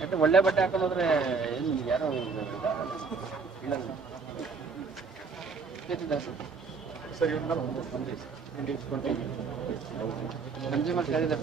ಯಾಕೆ ಒಳ್ಳೆ ಬಟ್ಟೆ ಹಾಕೊಂಡು ಹೋದ್ರೆ ಏನು ನಿಮ್ಗೆ ಯಾರೋ ಅದು? ಸರಿ. ಒಂದು ಒಂದು ಒಂದು ಟ್ವೆಂಟಿ ಕನ್ಸ್ಯೂಮರ್ ಕ್ಯಾರಿದ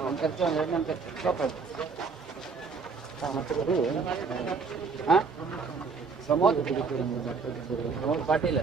ಒಂದು ಖರ್ಚು ಒಂದು ಎರಡು ನಂತರ ಸ್ಟಾಪ್ ಹಾಂ Pramod Pramod Patil.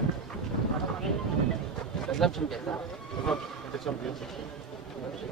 Consumption case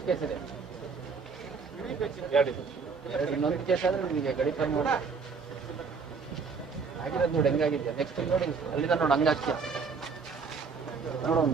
case ಇದೆ ಎರಡು ಎರಡು ಇನ್ನೊಂದು ಕೇಸ್ ಆದ್ರೆ ನಿಮಗೆ ಗಡಿಪಾರ ನೋಡಿ ಆಗಿರೋದು ನೋಡಿ ಹೆಂಗಾಗಿದೆ. ನೆಕ್ಸ್ಟ್ ನೋಡಿ, ಅಲ್ಲಿಂದ ನೋಡಿ ಹಂಗಾಗ್ತೀಯ ನೋಡೋಣ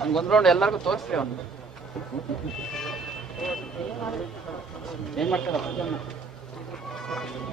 ಹಂಗೆ ಒಂದು ರೌಂಡ್ ಎಲ್ಲರಿಗೂ ತೋರಿಸ್ರಿ ಅವನು. ಏನ್ ಮಾಡ್ತಾರ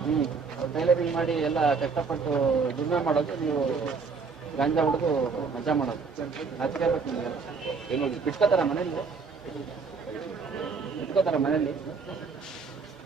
ಹ್ಮ್. ಟೈಲರಿಂಗ್ ಮಾಡಿ ಎಲ್ಲ ಕಷ್ಟಪಟ್ಟು ದುಡಿಮೆ ಮಾಡೋದು, ನೀವು ಗಾಂಜಾ ಹುಡುಗು ಮಜಾ ಮಾಡೋದು. ನಾಚಿಕೆ ಆಗ್ಬೇಕು ನಿಮಗೆಲ್ಲ. ಏನು ಬಿಟ್ಕೋತಾರ ಮನೇಲಿ? ಬಿಟ್ಕೋತಾರ ಮನೇಲಿ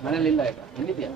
ಮನೇಲಿ ಇಲ್ಲ ಈಗ. ಎಲ್ಲಿದ್ಯಾ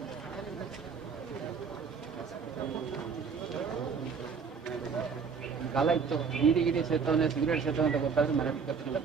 ಕಾಲ ಇತ್ತು. ಬೀಡಿ ಗಿಡಿ ಸೇತವನೆ ಸಿಗರೇಟ್ ಸೇತವ ಅಂತ ಗೊತ್ತಾದ್ರೆ ಮನೆ ಬಿಟ್ಕೊತಿರ್ಲಿಲ್ಲ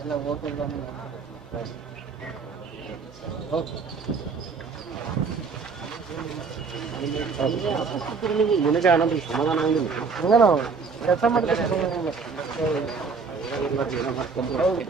ಎಲ್ಲ ಹೋಗಿ. ನಿನಗೆ ಆನಂದ ಸಮಾಧಾನ ಆಗಿಲ್ಲ ಕೆಲಸ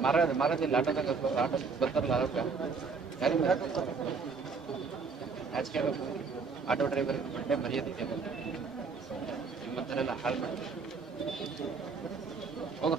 ಮರ ಮರದಿಲ್ಲ ಆಟೋದಾಗ ಆಟೋ ಬರ್ತಾರಲ್ಲ ಅದಕ್ಕೆ ಯಾರು ನಾಚಿಕೆ ಆಟೋ ಡ್ರೈವರ್ ಬಂಡೆ ಮರ್ಯಾದೆ ಇದೆ ನಿಮ್ಮಂತರೆಲ್ಲ ಹಾಳು ಮಾಡ್ತೀವಿ ಹೋಗು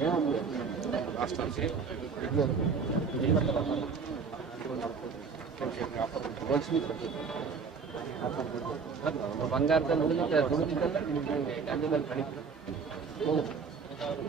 ಏನು ಬಂಗಾರದಲ್ಲಿ ಉಳಿದಿದ್ದ ದುಡಿದಿದ್ದಲ್ಲ ನಿಮಗೆ ಗಂಧದಲ್ಲಿ ಕಡಿಮೆ ಹೋಗು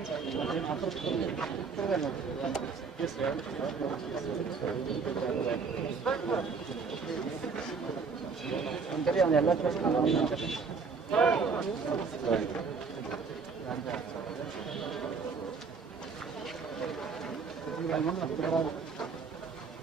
ಒಂದ್ಸರಿ ಅವನ್ನೆಲ್ಲ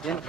ಏನು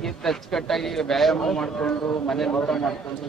ಬೆಳಗ್ಗೆ ಅಚ್ಚುಕಟ್ಟಾಗಿ ವ್ಯಾಯಾಮ ಮಾಡಿಕೊಂಡು ಮನೆ ಊಟ ಮಾಡಿಕೊಂಡು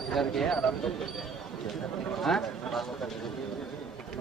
ಇದ್ದವ್ರಿಗೆ ಆರಾಮ್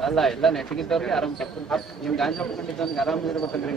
ಅಲ್ಲ, ಎಲ್ಲ ನೆಟ್ಟಿಗಿದ್ದವ್ರಿಗೆ ಆರಾಮ್ ತಪ್ಪು ನಿಮ್ ಗಾಂಜಾ ಹಾಕೊಂಡಿದ್ದವ್ರಿಗೆ ಆರಾಮ್ ಇರ್ಬೇಕಂದ್ರೆ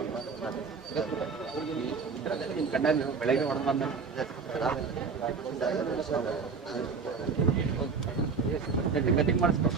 ನಿಮ್ ಕಂಡ ನೀವು ಬೆಳಗ್ಗೆ ಹೊಡೆದ್ ಬಂದ ಕಟಿಂಗ್ ಮಾಡಿಸ್ಕೊ.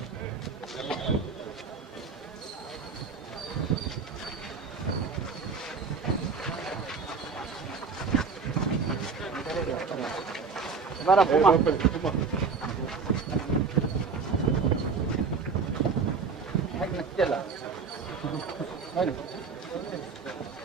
ಯಾಕೆ ನಗ್ತಿಯಲ್ಲ?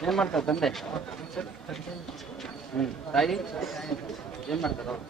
ಏನು ಮಾಡ್ತಾರೆ ತಂದೆ? ಹ್ಮ್ ತಾಯಿ? ಏನ್ ಮಾಡ್ತಾರ ಅವ್ರು?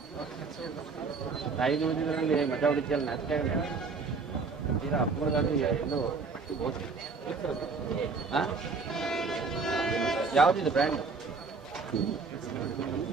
ತಾಯಿ ಓದಿದ್ರಲ್ಲಿ ಮಜಾ ಹೊಡಿತಿಯಲ್ಲ ನಾಚಿಕೆ ತೀರಾ ಅಪ್ಪುರದಲ್ಲಿ ಎಲ್ಲೋ ಯಾವ್ದಿದೆ ಹಾ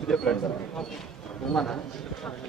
ಯಾವ್ದಿದೆ ಬ್ರ್ಯಾಂಡ್ ಪೂಮಾನ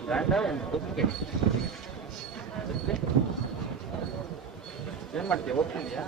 ಬ್ರ್ಯಾಂಡ ಡೂಪ್ಲಿಕೇಟ್ ಏನ್ ಮಾಡ್ತೀಯ ಓದ್ತಿದ್ಯಾ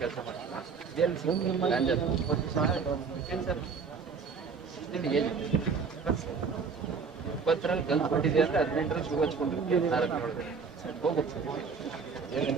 ಕೆಲಸ ಇಪ್ಪತ್ತರಲ್ಲಿ ಗಲ್ಸ್ ಕೊಟ್ಟಿದ್ಯಾ ಅಂದ್ರೆ ಹದಿನೆಂಟರಲ್ಲಿ ಶೂ ಹಚ್ಕೊಂಡಿರ್ತೀಯ ನಾಲ್ಕು ಹೋಗು ಏನ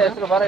ಹೆಸರು ಬಾರ?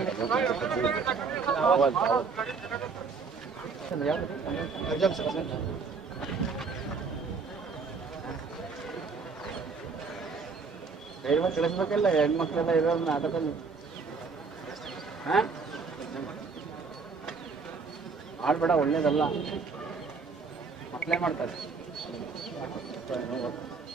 ಧೈರ್ಯ ತಿಳಿಸ್ಬೇಕಲ್ಲ ಹೆಣ್ಮಕ್ಳೆಲ್ಲ ಇರೋ ಆಟದಲ್ಲಿ ಹಾಂ? ಆಡ್ಬೇಡ ಒಳ್ಳೇದಲ್ಲ ಮಕ್ಕಳೇ ಮಾಡ್ತಾರೆ.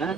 ಹಾಂ?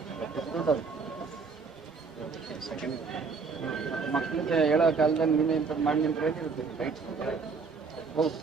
ಮಕ್ಕಳಿಗೆ ಹೇಳೋ ಕಾಲದಲ್ಲಿ ನೀನೇ ಇಂಥದ್ದು ಮಾಡಿ ನಿಂತ್ರೆ ರೈಟ್ ಹೌದು.